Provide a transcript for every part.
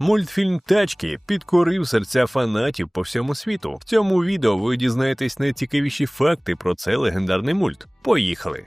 Мультфільм Тачки підкорив серця фанатів по всьому світу. В цьому відео ви дізнаєтесь найцікавіші факти про цей легендарний мульт. Поїхали!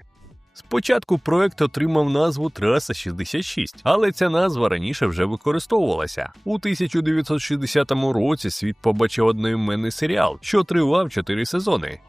Спочатку проект отримав назву Траса 66, але ця назва раніше вже використовувалася. У 1960 році світ побачив одноіменний серіал, що тривав 4 сезони.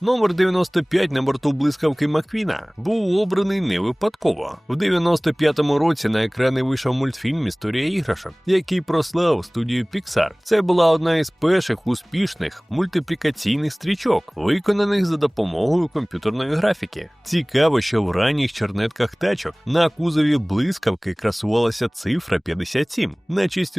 Номер 95 на борту блискавки Маквіна був обраний не випадково. В 95-му році на екрани вийшов мультфільм Історія іграшок, який прослав студію Pixar. Це була одна із перших успішних мультиплікаційних стрічок, виконаних за допомогою комп'ютерної графіки. Цікаво, що в ранніх чернетках тачок на кузові блискавки красувалася цифра 57 на честь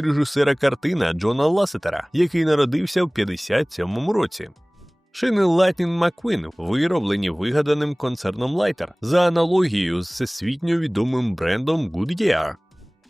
режисера картина Джона Ласетера, який народився в 57-му році. Шини Lightning McQueen вироблені вигаданим концерном Lighter за аналогією з всесвітньо відомим брендом Goodyear.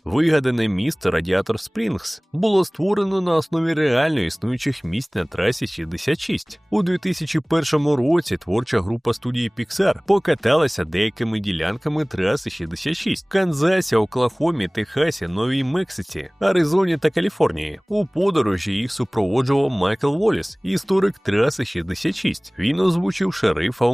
Вигадане місто Радіатор Спрінгс було створено на основі реально існуючих місць на трасі 66. У 2001 році творча група студії Pixar покаталася деякими ділянками траси 66 в Канзасі, Оклахомі, Техасі, Новій Мексиці, Аризоні та Каліфорнії. У подорожі їх супроводжував Майкл Воліс, історик траси 66. Він озвучив шерифа у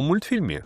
мультфільмі.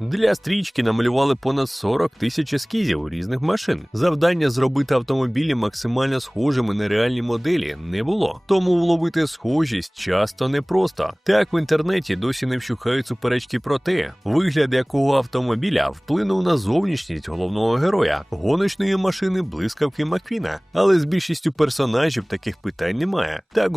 Для стрічки намалювали понад 40 тисяч ескізів різних машин. Завдання зробити автомобілі максимально схожими на реальні моделі не було, тому вловити схожість часто непросто. Так в інтернеті досі не вщухають суперечки про те, вигляд якого автомобіля вплинув на зовнішність головного героя, гоночної машини блискавки Маквіна. Але з більшістю персонажів таких питань немає. Так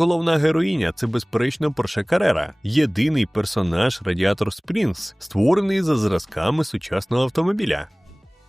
головна героїня це безперечно Порше Карера, єдиний персонаж Радіатор Спрінгс, створений за зразками сучасного автомобіля.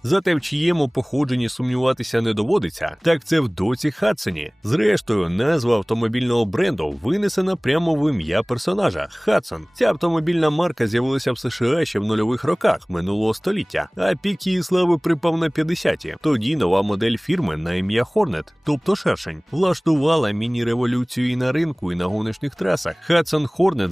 Зате в чиєму походженні сумніватися не доводиться, так це в доці Хадсоні. Зрештою, назва автомобільного бренду винесена прямо в ім'я персонажа Хадсон. Ця автомобільна марка з'явилася в США ще в нульових роках минулого століття, а пік її слави припав на 50-ті. Тоді нова модель фірми на ім'я Хорнет, тобто шершень, влаштувала міні-революцію і на ринку, і на гоночних трасах. Хадсон Хорнет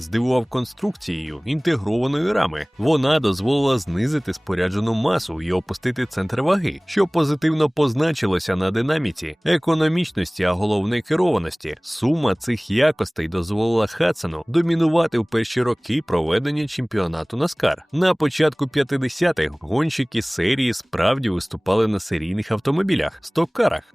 здивував конструкцією інтегрованої рами. Вона дозволила знизити споряджену масу і опустити центр ваги, що позитивно позначилося на динаміці, економічності, а головне керованості. Сума цих якостей дозволила Хадсону домінувати в перші роки проведення чемпіонату Наскар. На початку 50-х гонщики серії справді виступали на серійних автомобілях, стоккарах,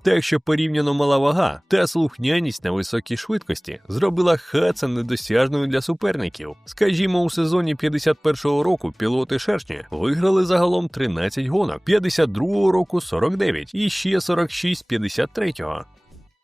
так що порівняно мала вага та слухняність на високій швидкості зробила Хадсон недосяжною для суперників. Скажімо, у сезоні 51-го року пілоти шершні виграли загалом 13 гонок. 52-го року 49 і ще 46 53-го.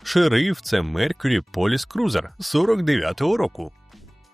Шериф це Mercury Police Cruiser 49-го року.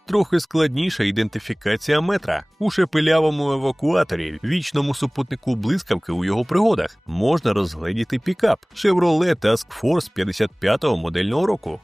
Трохи складніша ідентифікація метра у шепелявому евакуаторі, вічному супутнику блискавки у його пригодах, можна розгледіти пікап Chevrolet Task Force 55-го модельного року.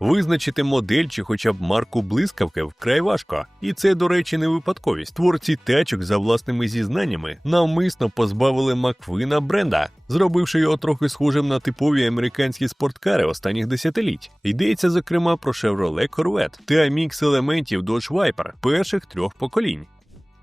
Визначити модель чи хоча б марку блискавки вкрай важко, і це, до речі, не випадковість. Творці тачок за власними зізнаннями навмисно позбавили Маквина бренда, зробивши його трохи схожим на типові американські спорткари останніх десятиліть. Йдеться зокрема про Chevrolet Corvette та мікс елементів Dodge Viper перших трьох поколінь.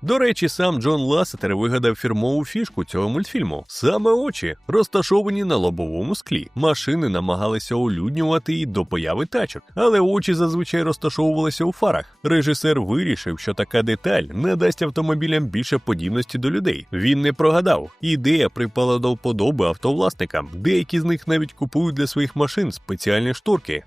До речі, сам Джон Ласетер вигадав фірмову фішку цього мультфільму. Саме очі, розташовані на лобовому склі. Машини намагалися улюднювати її до появи тачок, але очі зазвичай розташовувалися у фарах. Режисер вирішив, що така деталь не дасть автомобілям більше подібності до людей. Він не прогадав. Ідея припала до вподоби автовласникам. Деякі з них навіть купують для своїх машин спеціальні шторки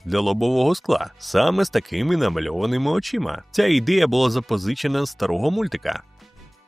для лобового скла, саме з такими намальованими очима. Ця ідея була запозичена з старого мультика.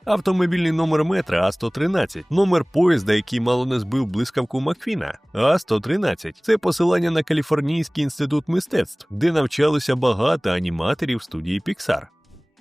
Автомобільний номер метра А113, номер поїзда, який мало не збив блискавку Макфіна. А113 це посилання на Каліфорнійський інститут мистецтв, де навчалося багато аніматорів студії Pixar.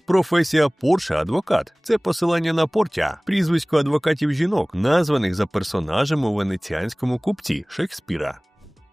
Професія Порше адвокат це посилання на портя, прізвисько адвокатів жінок, названих за персонажами у венеціанському купці Шекспіра.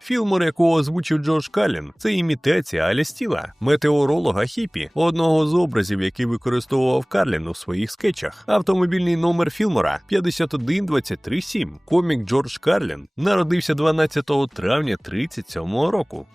Філмор, якого озвучив Джордж Каллін, це імітація Аля Стіла, метеоролога Хіпі, одного з образів, який використовував Карлін у своїх скетчах. Автомобільний номер Філмора 51237. Комік Джордж Карлін народився 12 травня 37 року.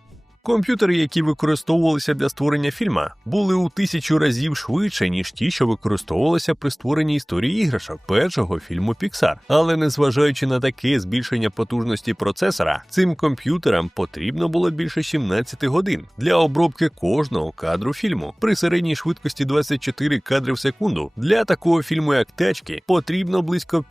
Комп'ютери, які використовувалися для створення фільма, були у тисячу разів швидше, ніж ті, що використовувалися при створенні історії іграшок першого фільму Pixar. Але незважаючи на таке збільшення потужності процесора, цим комп'ютерам потрібно було більше 17 годин для обробки кожного кадру фільму при середній швидкості 24 кадри в секунду. Для такого фільму, як тачки, потрібно близько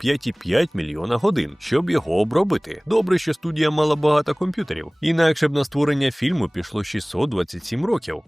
5,5 мільйона годин, щоб його обробити. Добре, що студія мала багато комп'ютерів, інакше б на створення фільму пішло 627 років.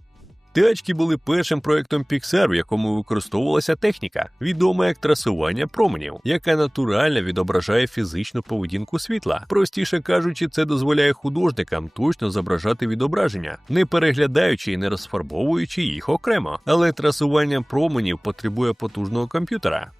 Тачки були першим проектом Pixar, в якому використовувалася техніка, відома як трасування променів, яка натурально відображає фізичну поведінку світла. Простіше кажучи, це дозволяє художникам точно зображати відображення, не переглядаючи і не розфарбовуючи їх окремо. Але трасування променів потребує потужного комп'ютера.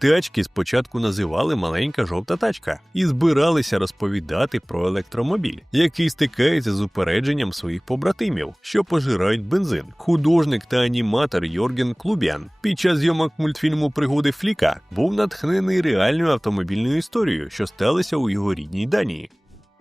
Тачки спочатку називали маленька жовта тачка і збиралися розповідати про електромобіль, який стикається з упередженням своїх побратимів, що пожирають бензин. Художник та аніматор Йорген Клубіан під час зйомок мультфільму Пригоди Фліка був натхнений реальною автомобільною історією, що сталася у його рідній Данії.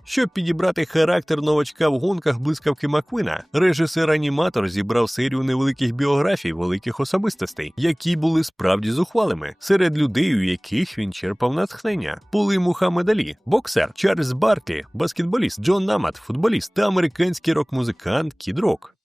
Щоб підібрати характер новачка в гонках блискавки Маквина, режисер-аніматор зібрав серію невеликих біографій великих особистостей, які були справді зухвалими, серед людей, у яких він черпав натхнення. Були Мухаммед Алі, боксер, Чарльз Барклі, баскетболіст, Джон Намат, футболіст та американський рок-музикант Кід Рок.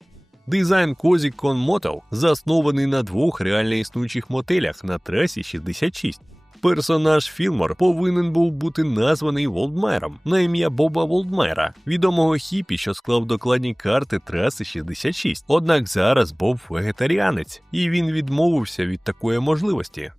Дизайн Козі Конмотов заснований на двох реально існуючих мотелях на трасі 66. Персонаж Філмор повинен був бути названий Волдмайром на ім'я Боба Волдмайра, відомого хіпі, що склав докладні карти траси 66. Однак зараз Боб вегетаріанець, і він відмовився від такої можливості.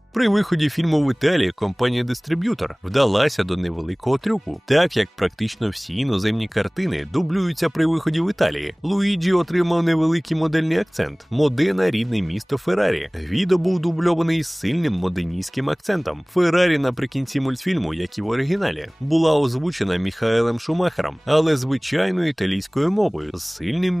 При виході фільму в Італії компанія Дистриб'ютор вдалася до невеликого трюку, так як практично всі іноземні картини дублюються при виході в Італії. Луїджі отримав невеликий модельний акцент. Модена рідне місто Феррарі. Гвідо був дубльований з сильним моденійським акцентом. Феррарі наприкінці мультфільму, як і в оригіналі, була озвучена Міхаелем Шумахером, але звичайною італійською мовою з сильним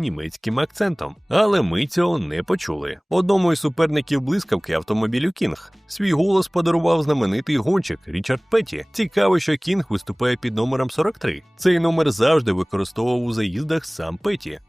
німецьким акцентом. Але ми цього не почули. Одному із суперників блискавки автомобілю Кінг. Свій голос подарував знаменитий гонщик Річард Петті. Цікаво, що Кінг виступає під номером 43. Цей номер завжди використовував у заїздах сам Петті.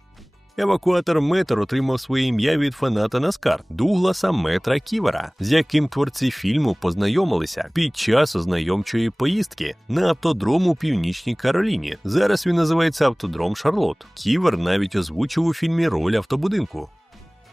Евакуатор Метр отримав своє ім'я від фаната Наскар Дугласа Метра Ківера, з яким творці фільму познайомилися під час ознайомчої поїздки на автодром у Північній Кароліні. Зараз він називається Автодром Шарлот. Ківер навіть озвучив у фільмі роль автобудинку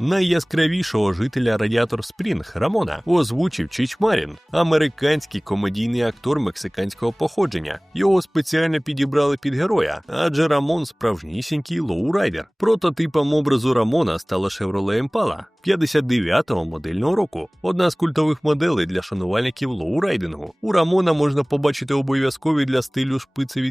найяскравішого жителя Радіатор Спрінг Рамона озвучив Чіч Марін, американський комедійний актор мексиканського походження. Його спеціально підібрали під героя, адже Рамон справжнісінький лоурайдер. Прототипом образу Рамона стала Chevrolet Impala 59-го модельного року. Одна з культових моделей для шанувальників лоурайдингу. У Рамона можна побачити обов'язкові для стилю шпицеві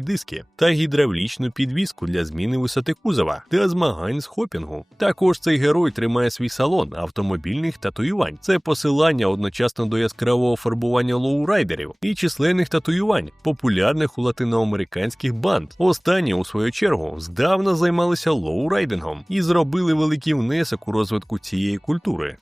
диски та гідравлічну підвіску для зміни висоти кузова та змагань з хопінгу. Також цей герой тримає свій салон автомобільних татуювань. Це посилання одночасно до яскравого фарбування лоурайдерів і численних татуювань, популярних у латиноамериканських банд. Останні, у свою чергу, здавна займалися лоурайдингом і зробили великий внесок у розвитку цієї культури.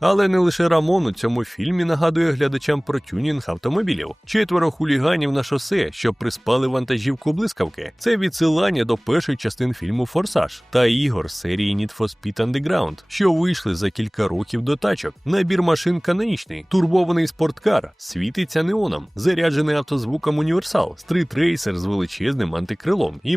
Але не лише Рамон у цьому фільмі нагадує глядачам про тюнінг автомобілів. Четверо хуліганів на шосе, що приспали вантажівку блискавки. Це відсилання до першої частин фільму Форсаж та ігор серії Need for Speed Underground, що вийшли за кілька років до тачок. Набір машин канонічний, турбований спорткар, світиться неоном, заряджений автозвуком універсал, стритрейсер з величезним антикрилом і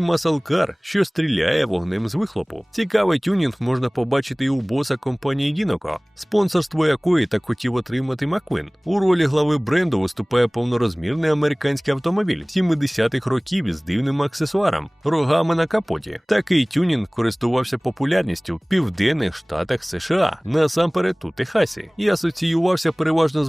маселкар, що стріляє вогнем з вихлопу. Цікавий тюнінг можна побачити і у боса компанії Діноко. Спонсор спонсорство якої так хотів отримати Маквин. У ролі глави бренду виступає повнорозмірний американський автомобіль 70-х років із дивним аксесуаром, рогами на капоті. Такий тюнінг користувався популярністю в південних штатах США, насамперед у Техасі, і асоціювався переважно з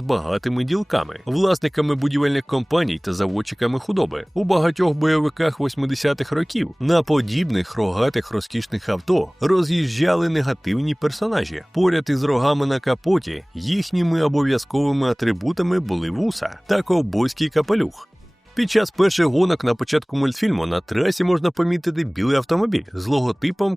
багатими ділками, власниками будівельних компаній та заводчиками худоби. У багатьох бойовиках 80-х років на подібних рогатих розкішних авто роз'їжджали негативні персонажі поряд із рогами на капоті капоті їхніми обов'язковими атрибутами були вуса та ковбойський капелюх. Під час перших гонок на початку мультфільму на трасі можна помітити білий автомобіль з логотипом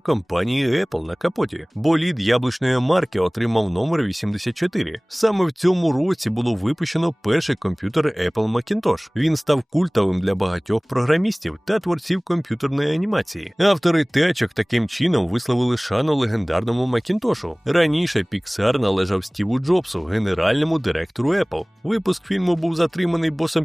компанії Apple на капоті. Болід яблучної марки отримав номер 84. Саме в цьому році було випущено перший комп'ютер Apple Macintosh. Він став культовим для багатьох програмістів та творців комп'ютерної анімації. Автори течок таким чином висловили шану легендарному Макінтошу. Раніше Pixar належав Стіву Джобсу, генеральному директору Apple. Випуск фільму був затриманий босом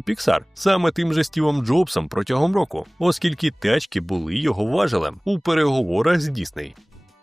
Pixar, саме тим же Стівом Джобсом протягом року, оскільки тачки були його важелем у переговорах з Дісней.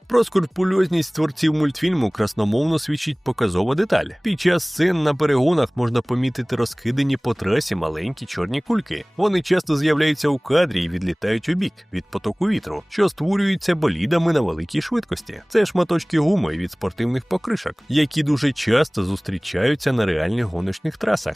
Про скрупульозність творців мультфільму красномовно свідчить показова деталь. Під час сцен на перегонах можна помітити розкидані по трасі маленькі чорні кульки. Вони часто з'являються у кадрі і відлітають у бік від потоку вітру, що створюються болідами на великій швидкості. Це шматочки гуми від спортивних покришок, які дуже часто зустрічаються на реальних гоночних трасах.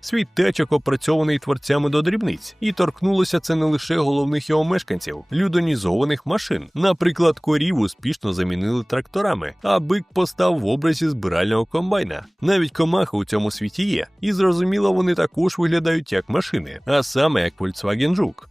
Світ течок опрацьований творцями до дрібниць, і торкнулося це не лише головних його мешканців, людонізованих машин. Наприклад, корів успішно замінили тракторами, а бик постав в образі збирального комбайна. Навіть комахи у цьому світі є, і зрозуміло, вони також виглядають як машини, а саме як Volkswagen Жук.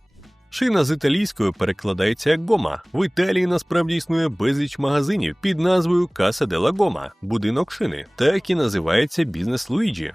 Шина з італійською перекладається як гома. В Італії насправді існує безліч магазинів під назвою Каса де ла Гома будинок шини, так і називається бізнес Луїджі.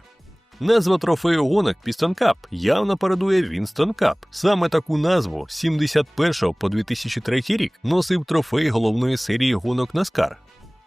Назва трофею гонок Piston Cup явно парадує Вінстон Cup. Саме таку назву з 71 по 2003 рік носив трофей головної серії гонок Наскар.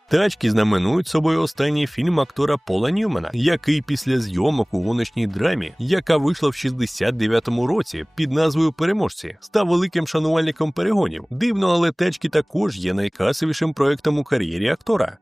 Тачки знаменують собою останній фільм актора Пола Ньюмана, який після зйомок у гоночній драмі, яка вийшла в 69-му році під назвою Переможці, став великим шанувальником перегонів. Дивно, але тачки також є найкасовішим проектом у кар'єрі актора.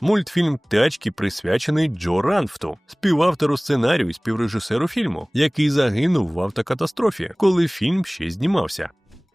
Мультфільм Тачки присвячений Джо Ранфту, співавтору сценарію і співрежисеру фільму, який загинув в автокатастрофі, коли фільм ще знімався.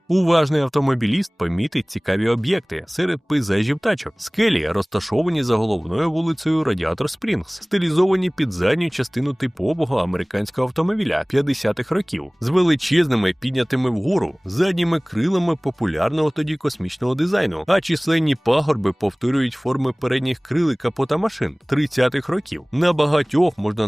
Уважний автомобіліст помітить цікаві об'єкти серед пейзажів тачок, скелі, розташовані за головною вулицею Радіатор Спрінгс, стилізовані під задню частину типового американського автомобіля 50-х років, з величезними піднятими вгору, задніми крилами популярного тоді космічного дизайну, а численні пагорби повторюють форми передніх крил і капота машин 30-х років. На багатьох можна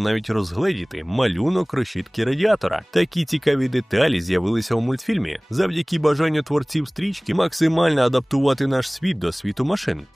навіть розгледіти малюнок решітки радіатора. Такі цікаві деталі з'явилися у мультфільмі завдяки бажанню творців стрічки максимально адаптувати наш світ до світу машин.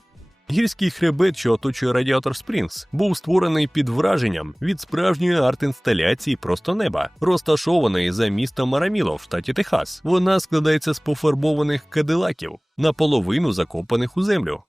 Гірський хребет, що оточує Радіатор Спрінгс, був створений під враженням від справжньої арт-інсталяції просто неба, розташованої за містом Мараміло в штаті Техас. Вона складається з пофарбованих кадилаків, наполовину закопаних у землю.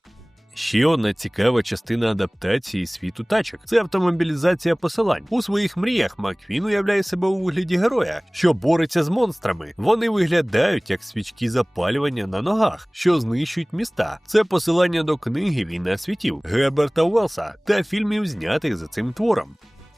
Ще одна цікава частина адаптації світу тачок це автомобілізація посилань. У своїх мріях Маквін уявляє себе у вигляді героя, що бореться з монстрами. Вони виглядають як свічки запалювання на ногах, що знищують міста. Це посилання до книги Війна світів Герберта Уелса та фільмів, знятих за цим твором.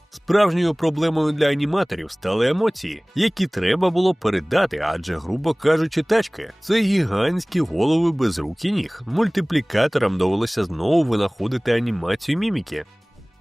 Справжньою проблемою для аніматорів стали емоції, які треба було передати, адже, грубо кажучи, тачки це гігантські голови без рук і ніг. Мультиплікаторам довелося знову винаходити анімацію міміки.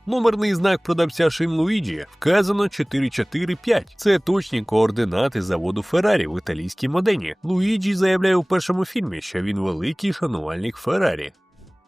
Номерний знак продавця шин Луїджі вказано 445. Це точні координати заводу Феррарі в італійській модені. Луїджі заявляє у першому фільмі, що він великий шанувальник Феррарі.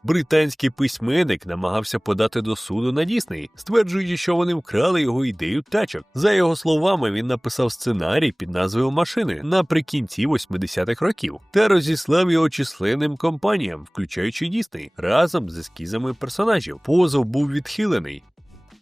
Британський письменник намагався подати до суду на Дісней, стверджуючи, що вони вкрали його ідею тачок. За його словами, він написав сценарій під назвою Машини наприкінці 80-х років та розіслав його численним компаніям, включаючи Дісней, разом з ескізами персонажів. Позов був відхилений.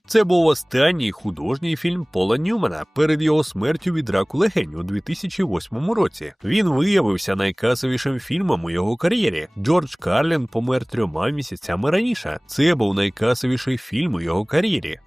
Це був останній художній фільм Пола Ньюмана перед його смертю від раку легень у 2008 році. Він виявився найкасовішим фільмом у його кар'єрі. Джордж Карлін помер трьома місяцями раніше. Це був найкасовіший фільм у його кар'єрі.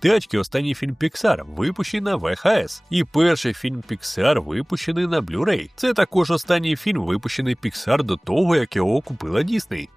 Тачки останній фільм Pixar випущений на ВХС, і перший фільм Pixar випущений на Blu-ray. Це також останній фільм, випущений Pixar до того, як його купила Дісней.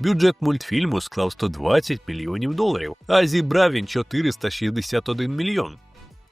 Бюджет мультфільму склав 120 мільйонів доларів, а зібрав він 461 мільйон.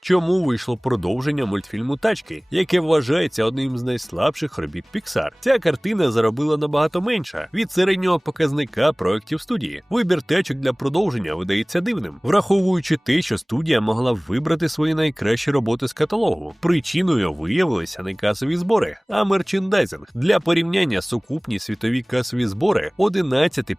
Чому вийшло продовження мультфільму Тачки, яке вважається одним з найслабших робіт Pixar? Ця картина заробила набагато менше від середнього показника проєктів студії. Вибір тачок для продовження видається дивним, враховуючи те, що студія могла вибрати свої найкращі роботи з каталогу. Причиною виявилися не касові збори, а мерчендайзинг. Для порівняння сукупні світові касові збори 11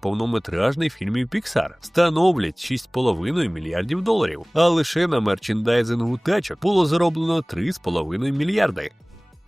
повнометражних фільмів Pixar становлять 6,5 мільярдів доларів, а лише на мерчендайзингу маркетингу тачок було зароблено 3,5 мільярди.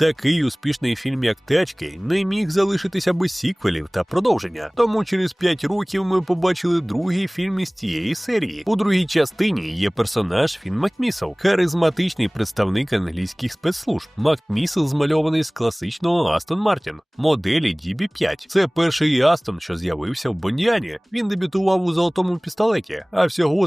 Такий успішний фільм, як Тачки, не міг залишитися без сіквелів та продовження. Тому через 5 років ми побачили другий фільм із цієї серії. У другій частині є персонаж Фін Макмісел, харизматичний представник англійських спецслужб. Макмісел змальований з класичного Астон Мартін, моделі DB5. Це перший Астон, що з'явився в Бондіані. Він дебютував у золотому пістолеті, а всього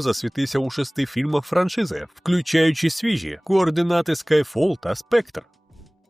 засвітився у шести фільмах франшизи, включаючи свіжі координати Skyfall та Спектр.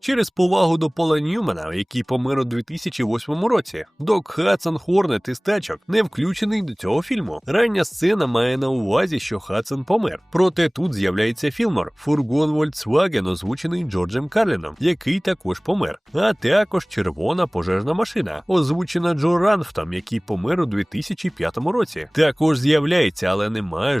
Через повагу до Пола Ньюмана, який помер у 2008 році, Док Хадсон Хорнет із тачок не включений до цього фільму. Рання сцена має на увазі, що Хадсон помер. Проте тут з'являється Філмор, фургон Volkswagen, озвучений Джорджем Карліном, який також помер. А також червона пожежна машина, озвучена Джо Ранфтом, який помер у 2005 році. Також з'являється, але не має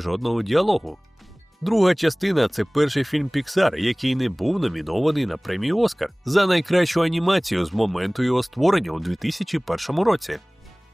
жодного діалогу. Друга частина це перший фільм Піксар, який не був номінований на премію Оскар за найкращу анімацію з моменту його створення у 2001 році.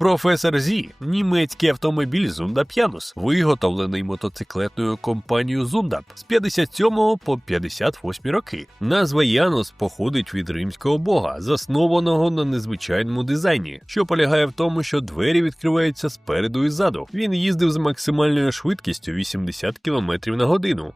Професор Зі німецький автомобіль Зунда П'янус, виготовлений мотоциклетною компанією Зундап з 57 по 58 роки. Назва Янус походить від римського бога, заснованого на незвичайному дизайні, що полягає в тому, що двері відкриваються спереду і ззаду. Він їздив з максимальною швидкістю 80 км на годину.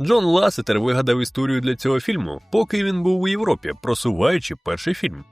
Джон Ласетер вигадав історію для цього фільму, поки він був у Європі, просуваючи перший фільм.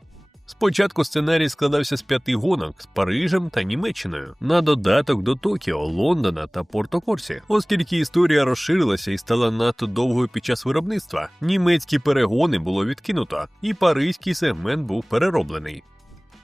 Спочатку сценарій складався з п'яти гонок з Парижем та Німеччиною на додаток до Токіо, Лондона та Порто-Корсі. Оскільки історія розширилася і стала надто довгою під час виробництва, німецькі перегони було відкинуто, і паризький сегмент був перероблений.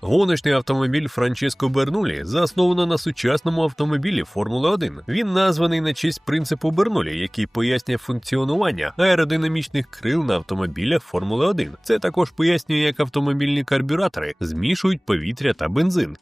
Гоночний автомобіль Франческо Бернулі засновано на сучасному автомобілі Формули 1. Він названий на честь принципу Бернулі, який пояснює функціонування аеродинамічних крил на автомобілях Формули 1. Це також пояснює, як автомобільні карбюратори змішують повітря та бензин.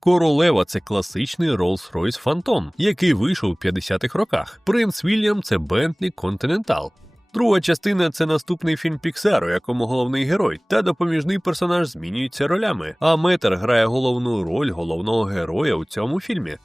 Королева це класичний Rolls-Royce Phantom, який вийшов у 50-х роках. Принц Вільям це Bentley Continental. Друга частина це наступний фільм Піксар, у якому головний герой та допоміжний персонаж змінюються ролями, а Метр грає головну роль головного героя у цьому фільмі.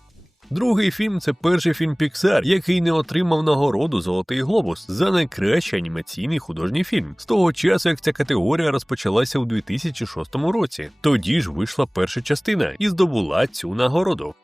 Другий фільм це перший фільм Піксар, який не отримав нагороду Золотий глобус за найкращий анімаційний художній фільм з того часу, як ця категорія розпочалася у 2006 році. Тоді ж вийшла перша частина і здобула цю нагороду.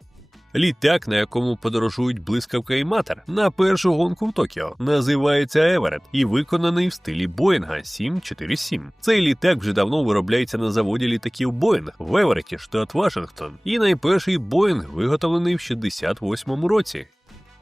Літак, на якому подорожують блискавка і матер, на першу гонку в Токіо, називається Еверет і виконаний в стилі Боїнга 747. Цей літак вже давно виробляється на заводі літаків Боїнг в Евереті, штат Вашингтон, і найперший Боїнг виготовлений в 68-му році.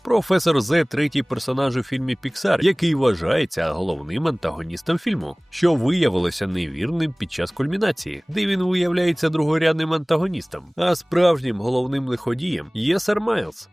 Професор З третій персонаж у фільмі Піксар, який вважається головним антагоністом фільму, що виявилося невірним під час кульмінації, де він виявляється другорядним антагоністом, а справжнім головним лиходієм є Сер Майлз.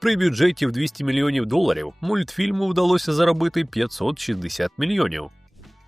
При бюджеті в 200 мільйонів доларів мультфільму вдалося заробити 560 мільйонів.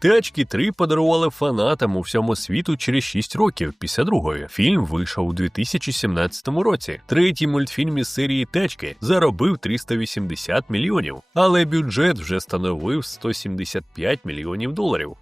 Тачки 3 подарували фанатам у всьому світу через 6 років після другої. Фільм вийшов у 2017 році. Третій мультфільм із серії Тачки заробив 380 мільйонів, але бюджет вже становив 175 мільйонів доларів.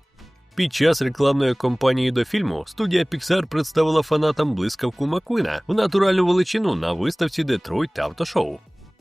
Під час рекламної кампанії до фільму студія Pixar представила фанатам блискавку Маквіна в натуральну величину на виставці Детройт Автошоу.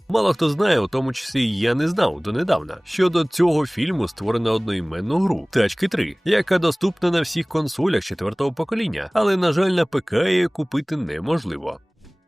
Мало хто знає, у тому числі і я не знав донедавна, що до цього фільму створено одноіменну гру Тачки 3, яка доступна на всіх консолях четвертого покоління, але, на жаль, на ПК її купити неможливо.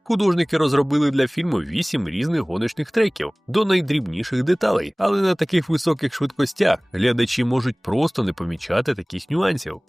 Художники розробили для фільму вісім різних гоночних треків до найдрібніших деталей, але на таких високих швидкостях глядачі можуть просто не помічати таких нюансів.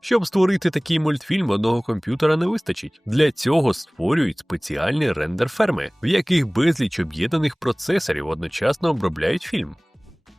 Щоб створити такий мультфільм, одного комп'ютера не вистачить. Для цього створюють спеціальні рендер-ферми, в яких безліч об'єднаних процесорів одночасно обробляють фільм.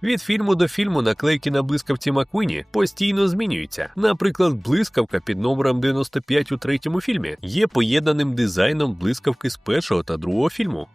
Від фільму до фільму наклейки на блискавці Маквіні постійно змінюються. Наприклад, блискавка під номером 95 у третьому фільмі є поєднаним дизайном блискавки з першого та другого фільму.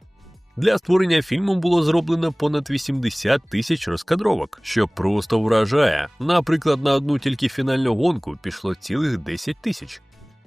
Для створення фільму було зроблено понад 80 тисяч розкадровок, що просто вражає. Наприклад, на одну тільки фінальну гонку пішло цілих 10 тисяч.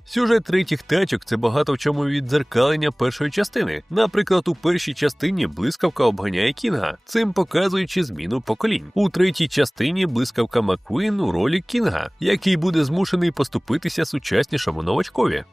Сюжет третіх тачок це багато в чому віддзеркалення першої частини. Наприклад, у першій частині блискавка обганяє Кінга, цим показуючи зміну поколінь. У третій частині блискавка Маккуін у ролі Кінга, який буде змушений поступитися сучаснішому новачкові.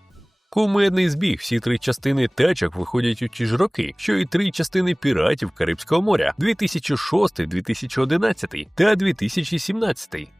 Кумедний збіг, всі три частини тачок виходять у ті ж роки, що й три частини піратів Карибського моря 2006, 2011 та 2017.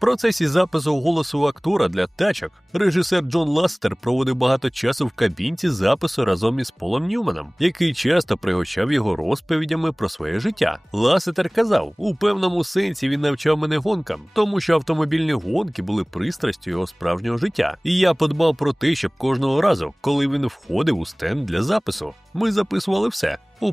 Процесі запису голосу актора для тачок режисер Джон Ластер проводив багато часу в кабінці запису разом із Полом Ньюманом, який часто пригощав його розповідями про своє життя. Ластер казав, у певному сенсі він навчав мене гонкам, тому що автомобільні гонки були пристрастю його справжнього життя. І я подбав про те, щоб кожного разу, коли він входив у стенд для запису, ми записували все. У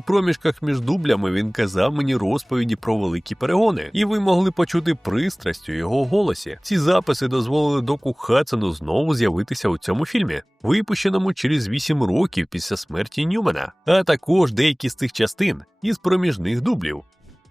проміжках між дублями він казав мені розповіді про великі перегони, і ви могли почути пристрасть у його голосі. Ці записи дозволили доку Хадсону знову з'явитися у цьому фільмі, випущеному через 8 років після смерті Ньюмена, а також деякі з цих частин із проміжних дублів.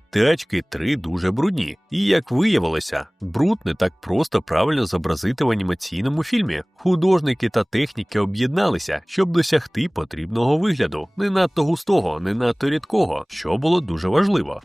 Тачки три дуже брудні, і як виявилося, бруд не так просто правильно зобразити в анімаційному фільмі. Художники та техніки об'єдналися, щоб досягти потрібного вигляду, не надто густого, не надто рідкого, що було дуже важливо.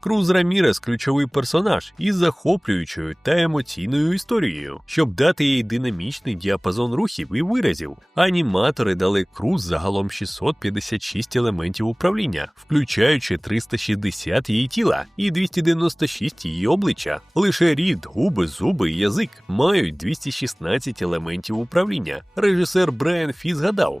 Круз Рамірес ключовий персонаж із захоплюючою та емоційною історією, щоб дати їй динамічний діапазон рухів і виразів. Аніматори дали Круз загалом 656 елементів управління, включаючи 360 її тіла і 296 її обличчя. Лише рід, губи, зуби і язик мають 216 елементів управління. Режисер Брайан Фі згадав,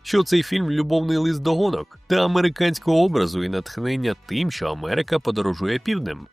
що цей фільм любовний лист до гонок та американського образу і натхнення тим, що Америка подорожує півднем.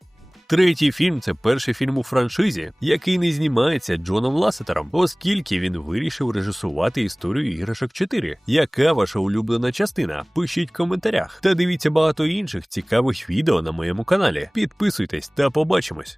Третій фільм це перший фільм у франшизі, який не знімається Джоном Ласетером, оскільки він вирішив режисувати історію іграшок 4. Яка ваша улюблена частина? Пишіть в коментарях та дивіться багато інших цікавих відео на моєму каналі. Підписуйтесь та побачимось!